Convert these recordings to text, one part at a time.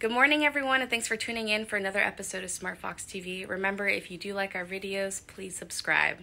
Good morning, everyone, and thanks for tuning in for another episode of Smart Fox TV. Remember, if you do like our videos, please subscribe.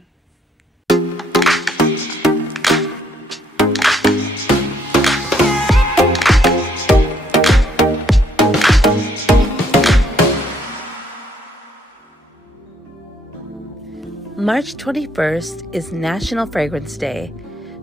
March 21st is National Fragrance Day,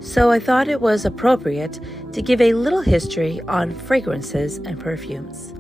so I thought it was appropriate to give a little history on fragrances and perfumes.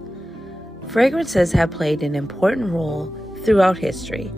Fragrances have played an important role throughout history.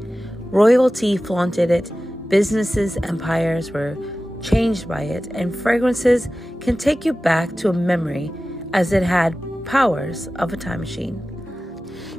Royalty flaunted it, businesses, empires were changed by it, and fragrances can take you back to a memory as it had powers of a time machine.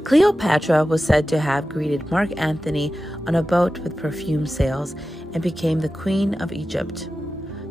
Cleopatra was said to have greeted Mark Antony on a boat with perfume sails and became the Queen of Egypt.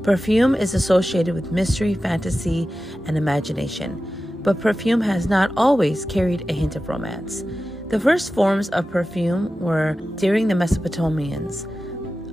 Perfume is associated with mystery, fantasy, and imagination, but perfume has not always carried a hint of romance. The first forms of perfume were during the Mesopotamians.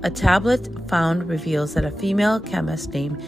A tablet found reveals that a female chemist named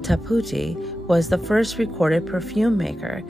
Taputi was the first recorded perfume maker.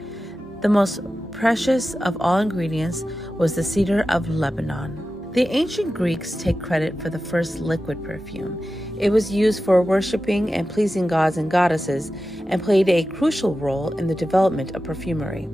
The most precious of all ingredients was the cedar of Lebanon. The ancient Greeks take credit for the first liquid perfume. It was used for worshiping and pleasing gods and goddesses and played a crucial role in the development of perfumery.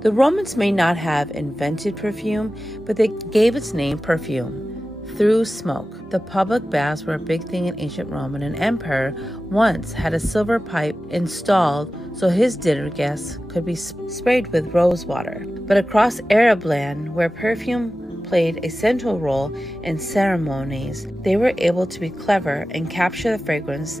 The Romans may not have invented perfume, but they gave its name perfume through smoke. The public baths were a big thing in ancient Rome, and an emperor once had a silver pipe installed so his dinner guests could be sprayed with rose water. But across Arab land, where perfume played a central role in ceremonies, they were able to be clever and capture the fragrance.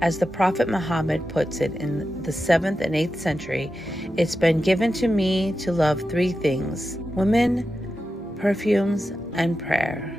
As the Prophet Muhammad puts it in the 7th and 8th century, it's been given to me to love three things women, perfumes, and prayer.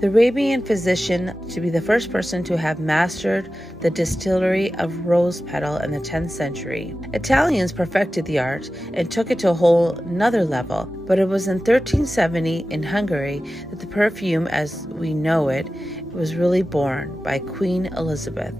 The Arabian physician to be the first person to have mastered the distillery of rose petal in the 10th century. Italians perfected the art and took it to a whole another level, but it was in 1370 in Hungary that the perfume as we know it was really born by Queen Elizabeth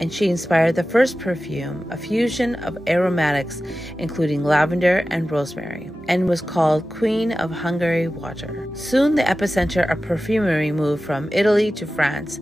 and she inspired the first perfume, a fusion of aromatics including lavender and rosemary, and was called Queen of Hungary Water. Soon the epicenter of perfumery moved from Italy to France,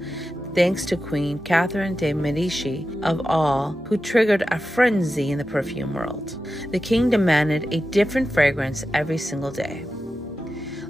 thanks to Queen Catherine de' Medici, of all, who triggered a frenzy in the perfume world. The king demanded a different fragrance every single day.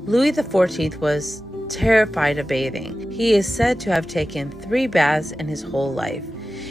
Louis XIV was terrified of bathing. He is said to have taken three baths in his whole life.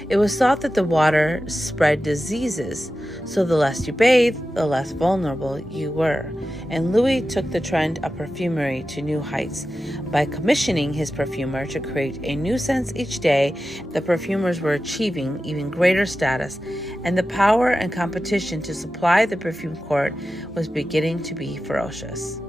It was thought that the water spread diseases, so the less you bathed, the less vulnerable you were. And Louis took the trend of perfumery to new heights. By commissioning his perfumer to create a new scent each day, the perfumers were achieving even greater status, and the power and competition to supply the perfume court was beginning to be ferocious.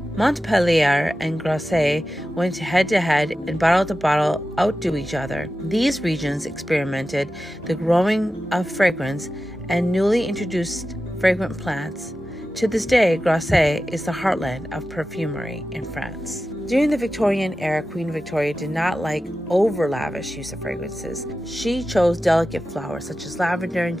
Montpellier and Grasse went head to head and bottle to bottle outdo each other. These regions experimented the growing of fragrance and newly introduced fragrant plants. To this day, Grasse is the heartland of perfumery in France. During the Victorian era, Queen Victoria did not like over lavish use of fragrances. She chose delicate flowers such as lavender and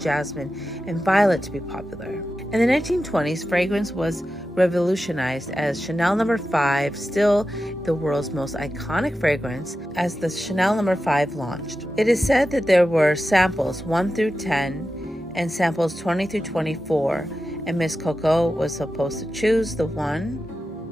jasmine and violet to be popular. In the 1920s, fragrance was revolutionized as Chanel No. 5, still the world's most iconic fragrance, as the Chanel No. 5 launched. It is said that there were samples 1 through 10 and samples 20 through 24, and Miss Coco was supposed to choose the one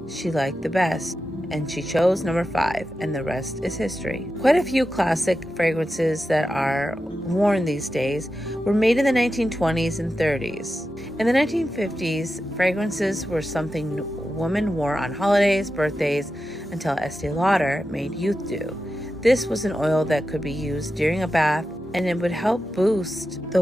she liked the best and she chose number five, and the rest is history. Quite a few classic fragrances that are worn these days were made in the 1920s and 30s. In the 1950s, fragrances were something women wore on holidays, birthdays, until Estee Lauder made Youth Dew. This was an oil that could be used during a bath and it would help boost the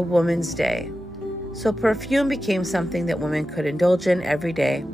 woman's day. So, perfume became something that women could indulge in every day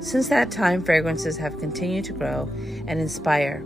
since that time, fragrances have continued to grow and inspire.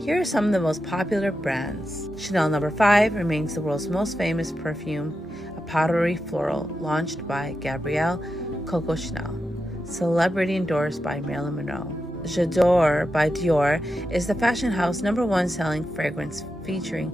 Here are some of the most popular brands. Chanel No. 5 remains the world's most famous perfume, a powdery floral launched by Gabrielle Coco Chanel, celebrity endorsed by Marilyn Monroe. J'adore by Dior is the fashion house number one selling fragrance featuring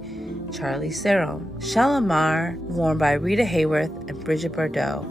Charlize Theron. Shalimar, worn by Rita Hayworth and Brigitte Bardot.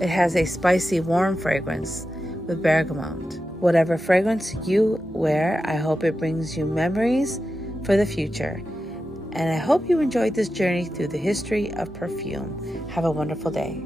It has a spicy, warm fragrance with bergamot. Whatever fragrance you wear, I hope it brings you memories for the future. And I hope you enjoyed this journey through the history of perfume. Have a wonderful day.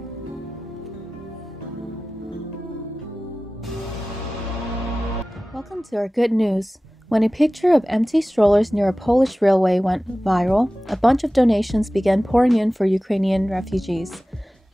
Welcome to our good news. When a picture of empty strollers near a Polish railway went viral, a bunch of donations began pouring in for Ukrainian refugees.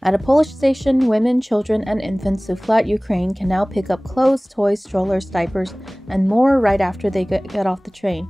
At a Polish station, women, children, and infants who fled Ukraine can now pick up clothes, toys, strollers, diapers, and more right after they get off the train.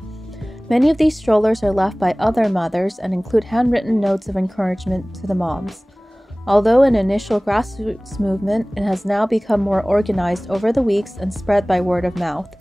Many of these strollers are left by other mothers and include handwritten notes of encouragement to the moms. Although an initial grassroots movement, it has now become more organized over the weeks and spread by word of mouth.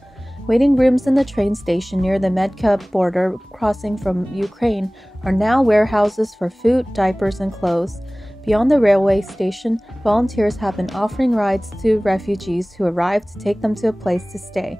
Waiting rooms in the train station near the Medyka border crossing from Ukraine are now warehouses for food, diapers, and clothes. Beyond the railway station, volunteers have been offering rides to refugees who arrive to take them to a place to stay.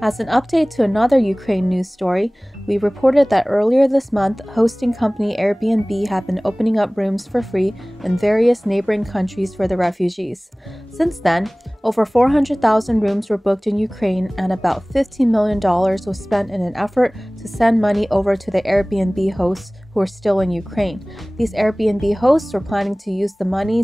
As an update to another Ukraine news story, we reported that earlier this month, hosting company Airbnb had been opening up rooms for free in various neighboring countries for the refugees. Since then, over 400,000 rooms were booked in Ukraine and about $15 million was spent in an effort to send money over to the Airbnb hosts who are still in Ukraine. These Airbnb hosts were planning to use the money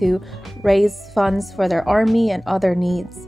to raise funds for their army and other needs.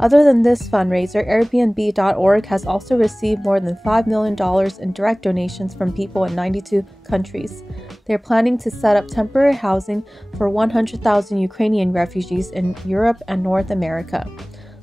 Other than this fundraiser, Airbnb.org has also received more than $5 million in direct donations from people in 92 countries. They are planning to set up temporary housing for 100,000 Ukrainian refugees in Europe and North America.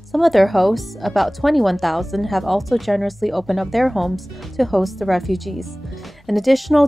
Some of their hosts, about 21,000, have also generously opened up their homes to host the refugees. An additional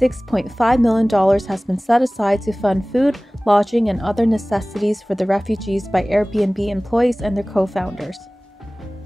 26.5 million dollars has been set aside to fund food, lodging, and other necessities for the refugees by Airbnb employees and their co founders.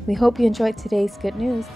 We hope you enjoyed today's good news.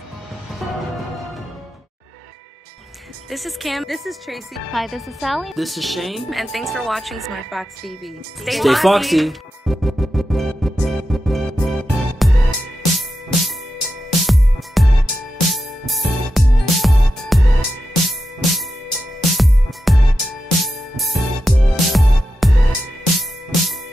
This is Kim. This is Tracy. Hi, this is Sally. This is Shane. And thanks for watching Smart Fox TV. Stay, Stay foxy. foxy.